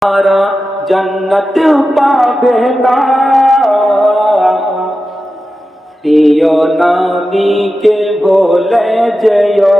তারা জন্নত পাবে না। প্রিয় নবীকে বলে যেও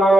না।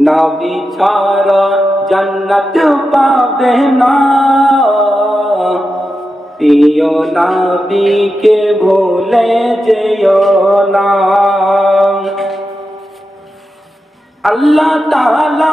নবী ছাড়া জন্নত পাবে না। প্রিয় নবীকে ভুলে যেও না। আল্লাহ তাআলা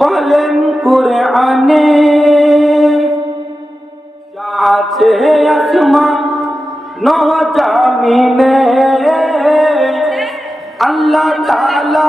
বলেন কুরআনে, যা আছে আসমান নহ জামিনে আল্লাহ তাআলা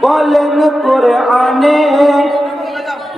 বলেন কুরআনে,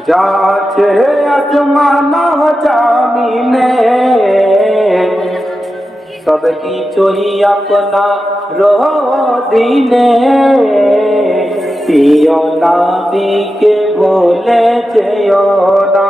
যা আছে আসমান নহ জামিনে সব কিছুই আপনা রোদিনে প্রিয় নাবিকে বলে যেও না।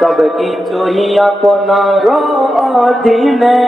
সব কিছুই আপনা রোদিনে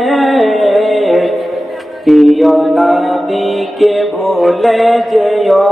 প্রিয় নাবিকে ভুলে যেও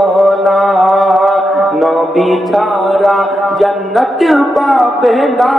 না। নবী ছাড়া জন্নত পাবে না।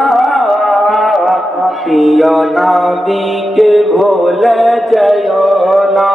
প্রিয় নাবিকে ভুলে যেও না।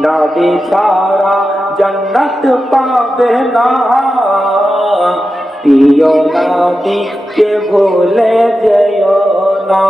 নবী ছাড়া জন্নত পাবে না। প্রিয় নাবিকে ভুলে যেও না।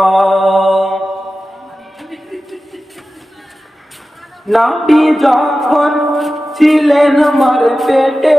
নাবি যখন ছিলেন মার পেটে,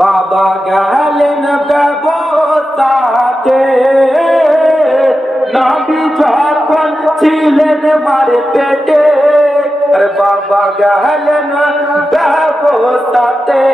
বাবা গেলেন ব্যবস্থাতে নাবি যখন ছিলেন মার পেটে আর বাবা গেলেন ব্যবস্থাতে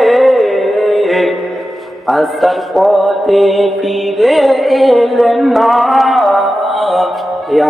আসার পথে ফিরে এলেন। না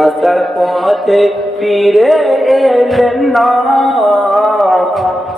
আসার পথে ফিরে এলেন। না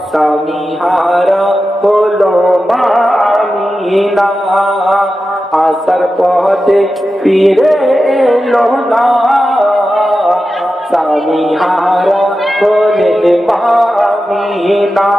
স্বামী হারা হলো মামিনা আসার পথে ফিরে এলো না। স্বামী হারা মামিনা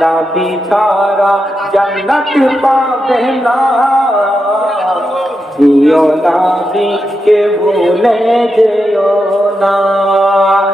নবী ছাড়া জন্নত পাবে না। জিও নবী কে ভুলে যেও না।